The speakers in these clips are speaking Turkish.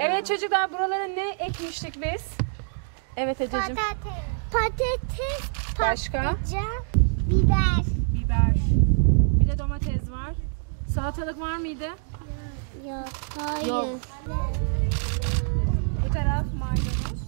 Evet çocuklar buralara ne ekmiştik biz? Evet Ececiğim. Patates. Patates. Başka? Patlıcan. Biber. Biber. Bir de domates var. Salatalık var mıydı? Yok. Hayır. Yok. Bu taraf maydanoz.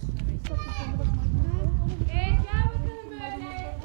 Evet gel bakalım böyle.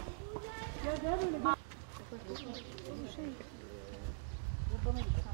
Bu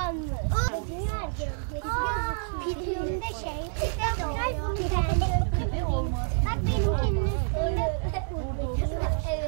tırmanmış. Filmde şey. Bak benimkinin üstünde.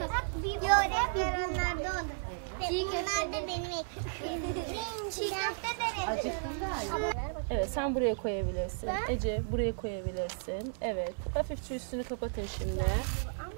Bak bir yöre bir bunlarda olur. Bunlar da benim ekmeğim. Çiğ köfte de resim. Evet sen buraya koyabilirsin. Ece buraya koyabilirsin. Evet. Hafifçe üstünü kapatın şimdi. Ben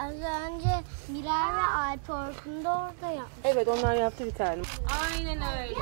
Az önce Miray ve Alp Orkun da orada yapmış. Evet onlar yaptı bir tane. Aynen öyle.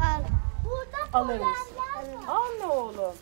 Al. Burada Alırız. Al oğlum.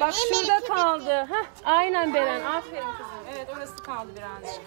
Bak Emir şurada kaldı. Heh, aynen Beren. Aferin kızım. Evet orası kaldı birazcık.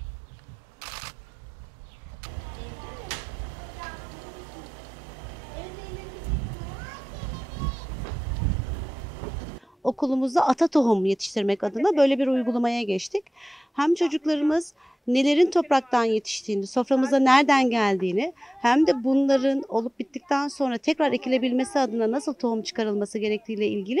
Okulumuzda ata tohum yetiştirmek adına böyle bir uygulamaya geçtik. Hem çocuklarımız nelerin topraktan yetiştiğini, soframıza nereden geldiğini hem de bunların olup bittikten sonra tekrar ekilebilmesi adına nasıl tohum çıkarılması gerektiğiyle ilgili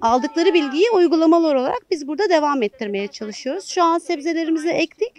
aldıkları bilgiyi uygulamalı olarak biz burada devam ettirmeye çalışıyoruz. Şu an sebzelerimizi ektik.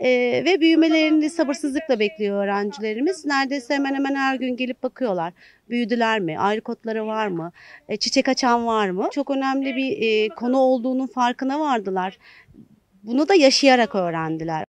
Ee, ve büyümelerini sabırsızlıkla bekliyor öğrencilerimiz. Neredeyse hemen hemen her gün gelip bakıyorlar. Büyüdüler mi? Ayrıkotları var mı? E, çiçek açan var mı? Çok önemli bir e, konu olduğunun farkına vardılar. Bunu da yaşayarak öğrendiler.